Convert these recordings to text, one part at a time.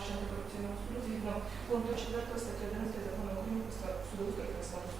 Вищого антикорупційного суду згідно пункту 4 статті 11 закону України про судоустрій та статус.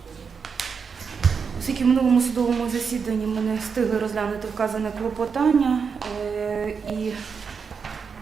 Оскільки в минулому судовому засіданні ми не встигли розглянути вказане клопотання е, і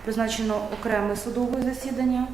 призначено окреме судове засідання.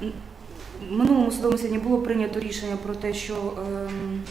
В минулому судовому засіданні було прийнято рішення про те, що ем,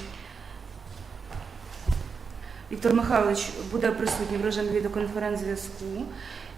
Віктор Михайлович буде присутній в режимі відеоконференц-зв'язку.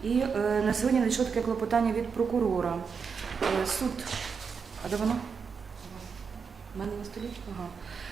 І е, на сьогодні надійшло таке клопотання від прокурора. Е, суд. А де воно? У мене на столі? Ага.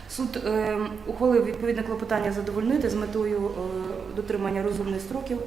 Суд е, ухвалив відповідне клопотання задовольнити з метою е, дотримання розумних строків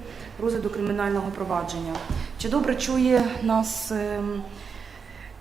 розгляду кримінального провадження. Чи добре чує нас е,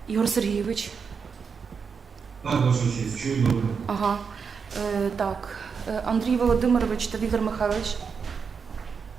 Ігор Сергійович? Так, ваша честь, чую добре. Ага. Е, так. Е, Андрій Володимирович та Віктор Михайлович. Так, так, ваша честь,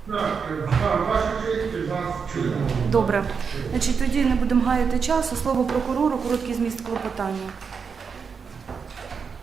вас чуємо. Добре. Значить, тоді не будемо гаяти часу. Слово прокурору, короткий зміст клопотання.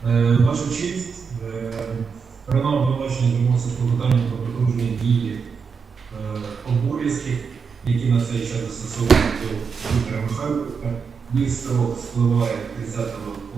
Е, Ваша честь, е, сторона обвинувачення звернулася з клопотанням про продовження дії е, обов'язків, які на цей час застосовані до Віктора Михайловича. Їх строк спливає 30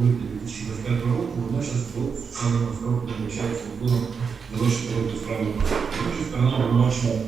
липня 2025 року, водночас до вказаного строку визначається впливом завершити розгляд справи. Також сторона обвинувачення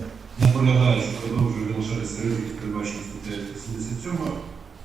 наполягає, що продовжує залишатися ризики, передбачені статтею 77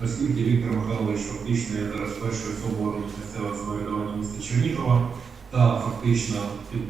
оскільки Віктор Михайлович фактично є зараз першою особою місцевого самоврядування міста Чернігова та фактично під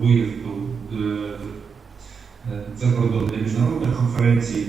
виїзду е, е, за кордон для міжнародних конференцій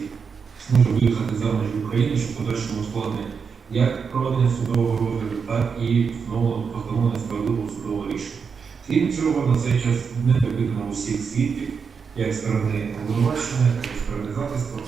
може виїхати за межі України, що подальшому складне як проведення судового розгляду, так і встановлено постановлення справедливого судового рішення. Крім цього, на цей час не допитано усіх свідків, як сторони обвинувачення, так і сторони захисту.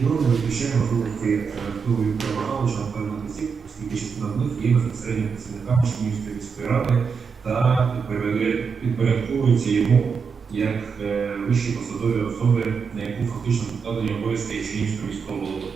І ми виключаємо можливості впливу Віктора Михайловича на певних осіб, оскільки частина з них є безпосередньо працівниками Чернігівської міської ради та підпоряд- підпорядковуються йому як е, вищі посадові особи, на яку фактично покладені обов'язки Чернігівського міського голови.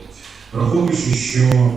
Враховуючи, що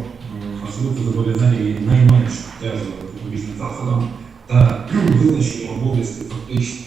особисто зобов'язання є найменш тяжким запобіжним заходом та визначені обов'язки фактично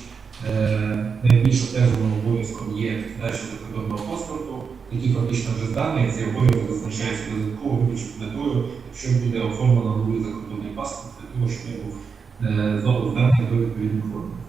е, найбільш обтяженим обов'язком є дача закордонного паспорту, який фактично вже зданий, цей обов'язок зазначається додатково виключно метою, якщо буде оформлено новий закордонний паспорт, для того, щоб він був е, знову зданий до відповідних органів.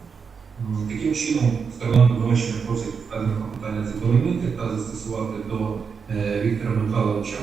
Таким чином, сторона обвинувачення просить вказане клопотання задовольнити та застосувати до е, Віктора Михайловича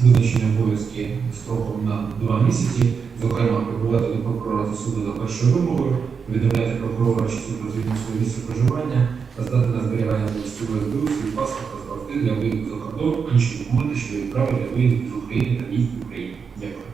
визначення обов'язки строком на два місяці, зокрема, прибувати до прокурора та суду за першою вимогою, повідомляти прокурора, що суд розвідує своє місце проживання та здати на зберігання до СБУ свій паспорт та зразки для виїзду за кордон, інші документи щодо відправи для виїзду з України та в'їзду в Україну. Дякую.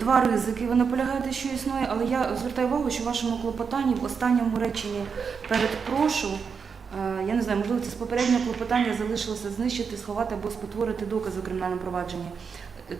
Два ризики. Ви наполягаєте, що існує, але я звертаю увагу, що в вашому клопотанні в останньому реченні перед прошу, е, я не знаю, можливо, це з попереднього клопотання залишилося знищити, сховати або спотворити докази у кримінальному провадженні.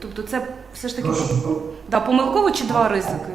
Тобто це все ж таки Прошу, да, помилково чи два ризики?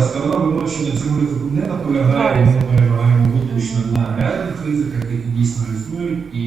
Сторона виношення цьому ризику не наполягає, ми наполягаємо виключно на реальних ризиках, які дійсно існують, і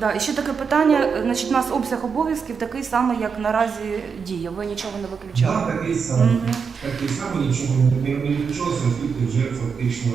Да, і ще таке питання. Значить, у нас обсяг обов'язків такий самий, як наразі діє. Ви нічого не виключали. Так, такий самий. Мгм. Такий самий нічого не, не відчулося, оскільки вже фактично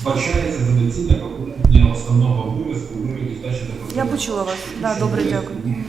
збачається за доцільне покладення основного обов'язку у вигляді здачі до Я почула вас. Да, добре, дякую. Мгм.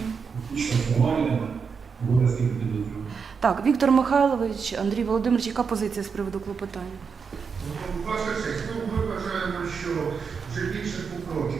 Фактично формально обов'язки підозрюваного. Так, Віктор Михайлович, Андрій Володимирович, яка позиція з приводу клопотання? Ну, Ваша честь, ну ми вважаємо, що вже більше двох років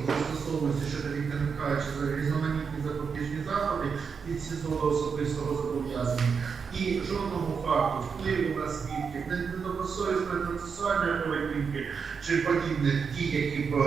застосовується щодо Віктора Михайловича за різноманітні запобіжні заходи від СІЗО до особистого зобов'язання. І жодного факту впливу на свідків, не- недобросовісної процесуальної поведінки чи подібних дій, які б е,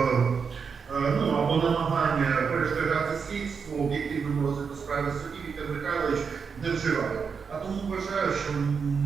е, ну, або намагання перешкоджати слідству, об'єктивному розгляду справи в суді Віктор Михайлович не вживає. А тому вважаю, що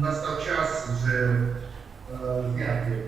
настав час вже е, зняти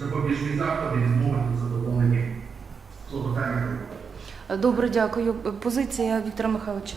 запобіжні заходи і відмовити в задоволенні клопотання. Добре, дякую. Позиція Віктора Михайловича.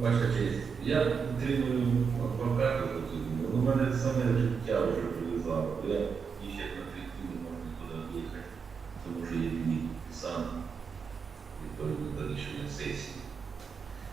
Ваша честь, я підтримую адвоката, у мене саме життя вже прив'язало. Я їхати на дні не можу нікуди їхати, тому що є дні сам відповідно до рішення сесії.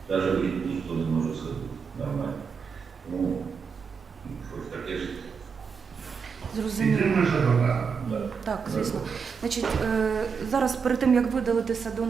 Навіть ніхто не може сходити нормально. Тому щось таке життя. Зрозуміло. Підтримуєш адвоката? Так, звісно. Значить, е, зараз перед тим як видалитися до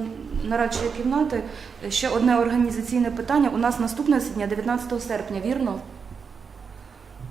нарадчої кімнати, ще одне організаційне питання. У нас наступне засідання 19 серпня, вірно?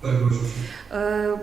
Так. Е,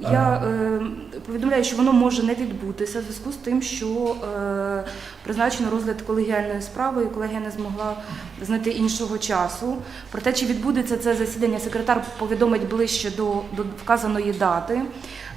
Я е, повідомляю, що воно може не відбутися в зв'язку з тим, що е, призначено розгляд колегіальної справи, і колегія не змогла знайти іншого часу. Про те, чи відбудеться це засідання, секретар повідомить ближче до, до вказаної дати.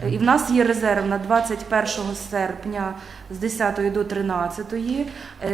Е, І в нас є резерв на 21 серпня з 10 до 13.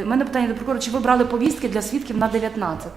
У мене питання до прокурора, чи ви брали повістки для свідків на 19?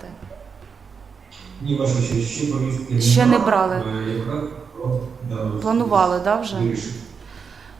Ні, ваша ще повістки Ще не брали. Е, Планували, да, вже?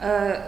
Е,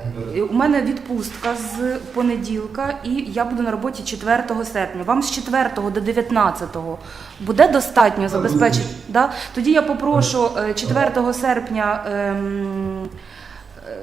У мене відпустка з понеділка, і я буду на роботі 4 серпня. Вам з 4 до 19 буде достатньо забезпечити? Да? Тоді я попрошу е, 4 серпня, ем, е,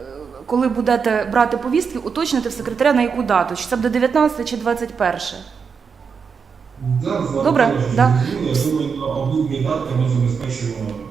коли будете брати повістки, уточнити в секретаря на яку дату. Чи це буде 19 чи 21? Да, Добре, да. Я думаю, на обидві дати ми забезпечимо свідків.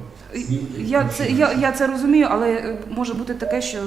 Я це, я, я це розумію, але е, може бути таке, що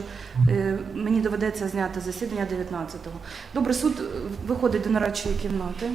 е, мені доведеться зняти засідання 19-го. Добре, суд е, виходить до нарадчої кімнати.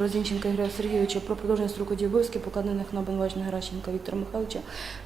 Розінченка Ігоря Сергійовича про продовження строку дії обов'язків, покладених на обвинуваченого Геращенка Віктора Михайловича,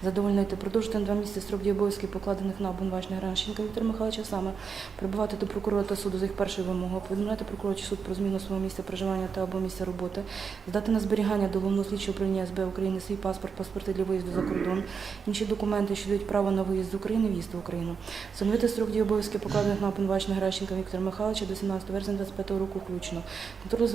задовольнити продовжити на два місяці строк дії обов'язків, покладених на обвинуваченого Геращенка Віктора Михайловича, саме прибувати до прокурора та суду за їх першою вимогою, повідомляти прокурора чи суд про зміну свого місця проживання та або місця роботи, здати на зберігання до головного слідчого управління СБ України свій паспорт, паспорти для виїзду за кордон, інші документи, що дають право на виїзд з України, в'їзд в Україну. Встановити строк дії обов'язків, покладених на обвинуваченого Геращенка Віктора Михайловича до 17 вересня 25 року включно. Контроль з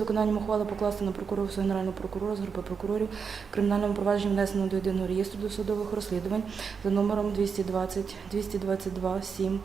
виконанням ухвали покласти на прокурора Генерального прокурора з групи прокурорів кримінальному провадженню внесено до єдиного реєстру досудових розслідувань за номером 220 222 7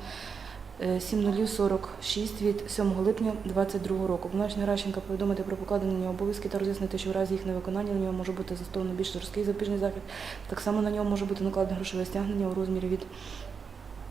е, 7046 від 7 липня 2022 року. Обвинувачений Геращенка повідомити про покладені на нього обов'язки та роз'яснити, що в разі їх невиконання на нього може бути застосовано більш жорсткий запобіжний захід. Так само на нього може бути накладено грошове стягнення у розмірі від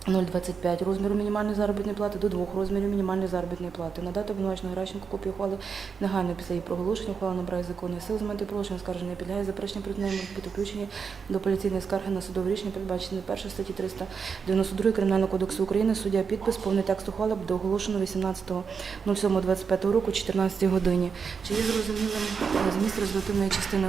0,25 розміру мінімальної заробітної плати до двох розмірів мінімальної заробітної плати. Надати обвинуваченого Геращенку копію ухвали негайно після її проголошення. Ухвала набирає законної сили з моменту проголошення, скарження підлягає заперечення проти неї можуть бути включені до апеляційної скарги на судове рішення, передбачене першої статті 392 Кримінального кодексу України. Суддя підпис, повний текст ухвали буде оголошено 18.07.25 року, 14 годині. Чи є зрозумілим е, зміст резолютивної частини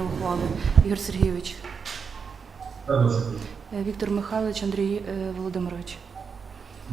ухвали? Ігор Сергійович, Так, ваша честь. е, Віктор Михайлович, Андрій е, Володимирович.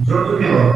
Зрозуміло.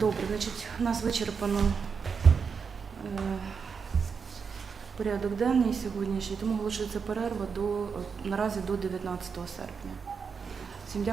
Добре, значить, у нас вичерпано е, порядок денний сьогоднішній, тому оголошується перерва до, наразі до 19 серпня. Всім дякую.